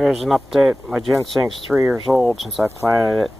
here's an update. My ginseng's three years old since I planted it.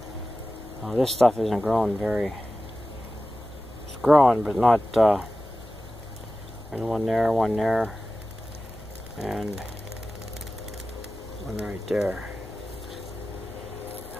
Uh, this stuff isn't growing very... It's growing, but not... Uh, and one there, one there, and one right there.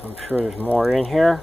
I'm sure there's more in here.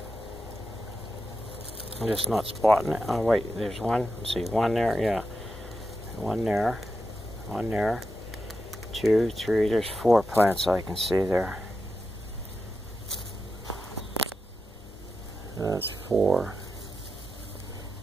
I'm just not spotting it. Oh wait, there's one. Let's see, one there, yeah. One there, one there, two, three, there's four plants I can see there. That's four.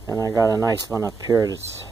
And I got a nice one up here that's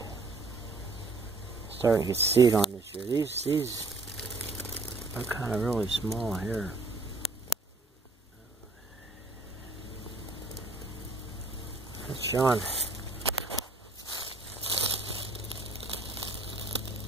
starting to get seed on this year. These, these are kind of really small here. That's showing.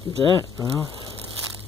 That, well,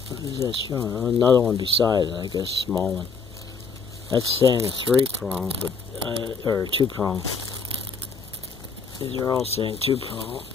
what is that showing? Another one beside it, I guess, small one. That's saying a three prong, but, uh, or two prong. These are all saying two prong.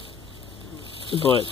But,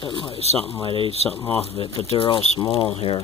that might something might eat something off of it, but they're all small here.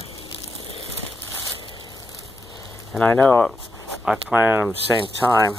And I know I planted them the same time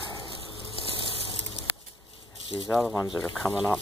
these other ones that are coming up.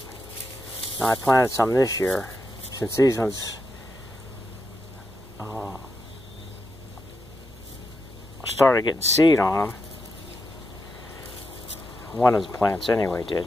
Now I planted some this year, since these ones uh, started getting seed on them. One of the plants anyway did.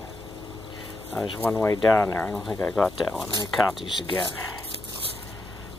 There's one way down there. I don't think I got that one. Let me count these again.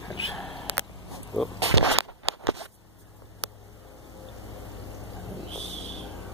There's. There's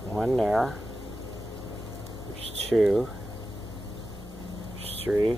one there. There's two. There's three,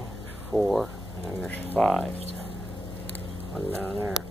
four, and then there's five. One down there.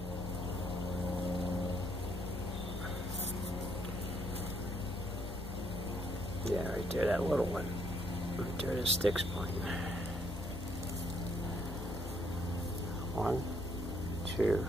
Yeah, right there, that little one. Right there, the stick's pointing. One, two,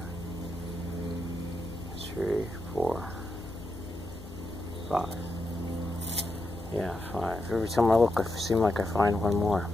three, four, five. Yeah, five. Every time I look, I seem like I find one more.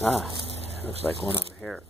Ah, looks like one over here.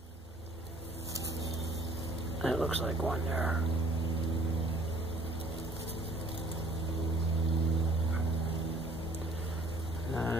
That looks like one there.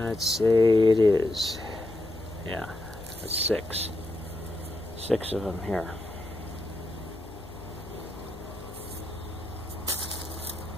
Let's say it is. Yeah, that's six. Six of them here.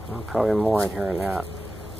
Well, probably more in here than that.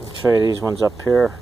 I'll show you these ones up here.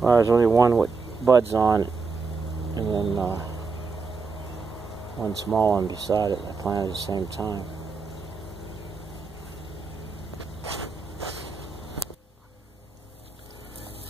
Well, there's only one with buds on it. And then uh, one small one beside it I planted at the same time.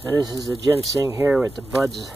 So this is the ginseng here with the buds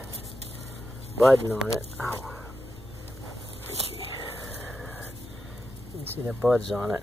budding on it. Ow. You can see the buds on it.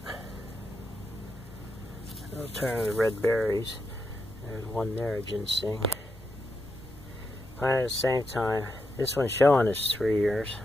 It'll turn into red berries. There's one there, ginseng. Planted at the same time. This one's showing us three years.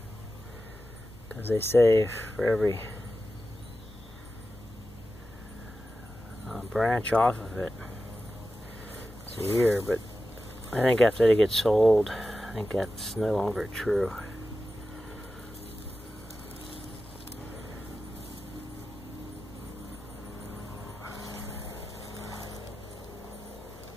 Because they say for every uh, branch off of it, it's a year. But I think after they get sold, I think that's no longer true.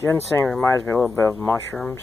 Ginseng reminds me a little bit of mushrooms.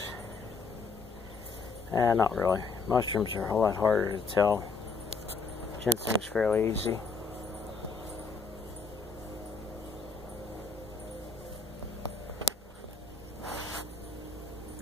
Eh, not really. Mushrooms are a whole lot harder to tell. Ginseng's fairly easy.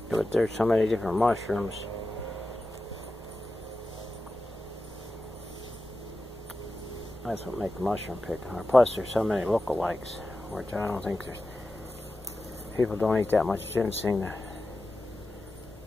But there's so many different mushrooms. That's what makes mushroom picking hard. Plus, there's so many lookalikes, which I don't think there's people don't eat that much ginseng to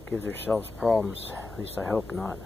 give themselves problems. At least I hope not.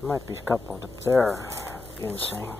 There might be a couple up there, ginseng.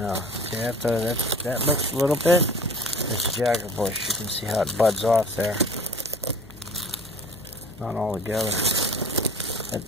No. See, that, uh, that, that looks a little bit. It's jagger bush, you can see how it buds off there. Not all together. That,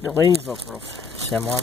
the leaves look real similar.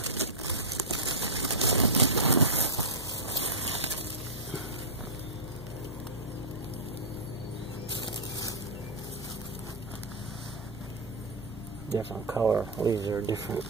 Different color. Leaves are different.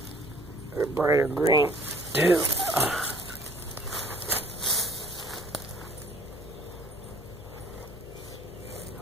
They're brighter green too.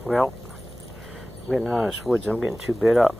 Well, I'm getting out of this woods. I'm getting too bit up.